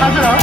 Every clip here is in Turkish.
Hazır ol.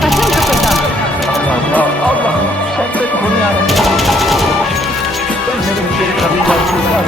Sakın kıpırdama. Allah Allah sen de yarabbim. Ben seni kadınlar çocuklar.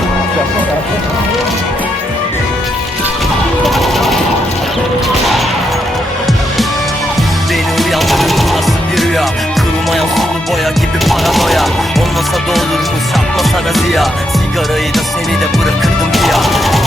Beni uyandırır nasıl bir rüya Kırılmayan sulu boya gibi paranoya Olmasa da olurmuş atmasana ziya Sigarayı da seni de bırakırdım bir ya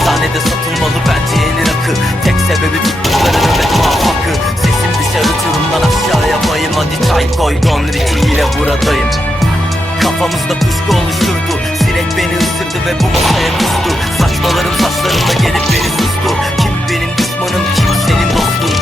Sahnede satılmalı bence yeni rakı Tek sebebi tuttuklarını ve muhakkakı Sesim düşer uçurumdan aşağıya bayım. Hadi çay koy Don yine buradayım. Kafamızda kuşku oluşturdu. Sinek beni ısırdı ve bu masaya kustu. Saçmalarım saçlarımda gelip beni sustu. Kim benim düşmanım kim senin dostun?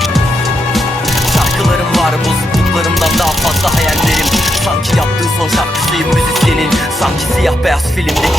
Şarkılarım var bozukluklarımdan daha fazla hayallerim. Sanki yaptığı son şarkısıyım müzisyenin. Sanki siyah beyaz filmdeki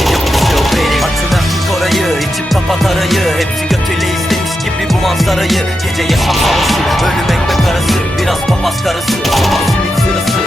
manzarayı Gece yaşam savaşı ölüm ekmek arası Biraz papaz karısı. Ama simit sırası.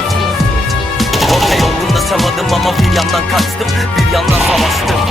Okey olgunlaşamadım ama bir yandan kaçtım Bir yandan savaştım.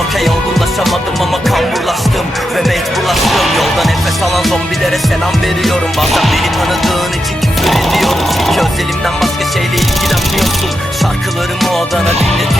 Okey olgunlaşamadım ama kamburlaştım Ve mecburlaştım. Yolda nefes alan zombilere selam veriyorum. Bazen beni tanıdığın için küfür ediyorum. Çünkü özelimden başka şeyle ilgilenmiyorsun. Şarkılarımı odana dinletiyorsun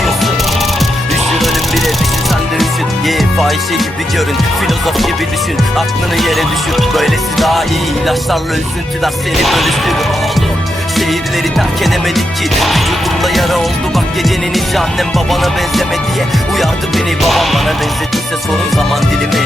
Ye fahişe gibi görün? Filozof gibi düşün. Aklını yere düşür. Böylesi daha iyi. İlaçlarla üzüntüler seni bölüştürür. Oğlum Şehirleri terk edemedik ki. Vücudumda yara oldu. Bak gecenin içi Annem babana benzeme diye. Uyardı beni. Babam bana benzettiyse sorun zaman dilimi.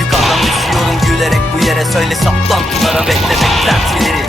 Yukarıdan düşüyorum gülerek bu yere. Söyle saplantılara bekle beklentileri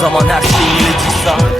Zaman her şeyin ilacıysa